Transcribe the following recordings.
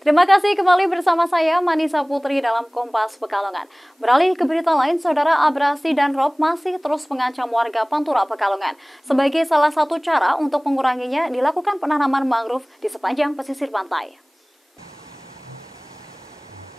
Terima kasih kembali bersama saya Manisa Putri dalam Kompas Pekalongan. Beralih ke berita lain, saudara abrasi dan rob masih terus mengancam warga Pantura Pekalongan. Sebagai salah satu cara untuk menguranginya, dilakukan penanaman mangrove di sepanjang pesisir pantai.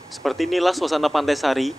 Seperti inilah suasana Pantai Sari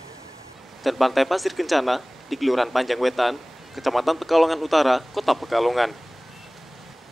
dan Pantai Pasir Kencana di Kelurahan Panjang Wetan, Kecamatan Pekalongan Utara, Kota Pekalongan.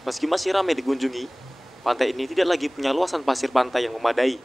Meski masih ramai dikunjungi, pantai ini tidak lagi punya luasan pasir pantai yang memadai.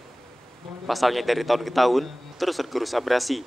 Pasalnya dari tahun ke tahun, terus tergerus abrasi.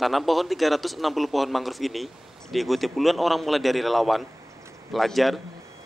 Tanam pohon 360 pohon mangrove ini diikuti puluhan orang mulai dari relawan, pelajar,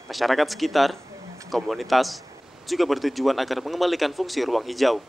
masyarakat sekitar, komunitas, juga bertujuan agar mengembalikan fungsi ruang hijau.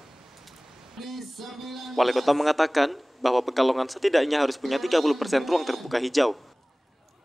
Wali kota mengatakan bahwa Pekalongan setidaknya harus punya 30% ruang terbuka hijau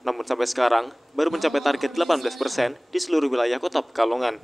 namun sampai sekarang baru mencapai target 18% di seluruh wilayah kota Pekalongan.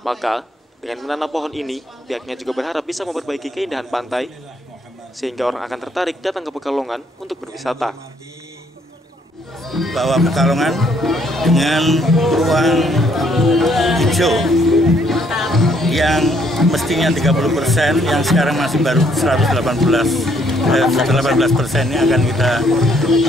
Maka, dengan menanam pohon ini, pihaknya juga berharap bisa memperbaiki keindahan pantai, sehingga orang akan tertarik datang ke Pekalongan untuk berwisata. Bahwa Pekalongan dengan ruang hijau yang mestinya 30 persen, yang sekarang masih baru 118 18 persen ini akan kita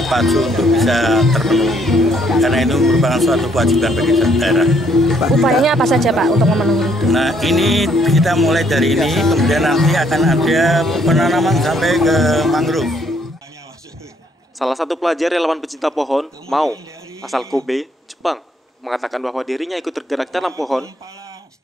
pacu untuk bisa terpenuhi karena itu merupakan suatu kewajiban bagi daerah. Upayanya apa saja Pak untuk memenuhi itu? Nah ini kita mulai dari ini kemudian nanti akan ada penanaman sampai ke mangrove. Salah satu pelajar relawan pecinta pohon, Mau, asal Kobe, Jepang, mengatakan bahwa dirinya ikut tergerak tanam pohon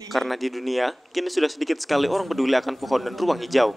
karena di dunia kini sudah sedikit sekali orang peduli akan pohon dan ruang hijau.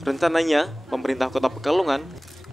Rencananya, pemerintah kota Pekalongan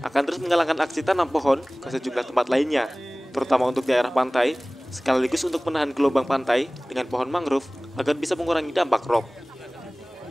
akan terus menggalakkan aksi tanam pohon ke sejumlah tempat lainnya, terutama untuk daerah pantai, sekaligus untuk menahan gelombang pantai dengan pohon mangrove agar bisa mengurangi dampak rob.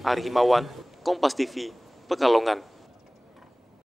Ari Himawan, Kompas TV, Pekalongan.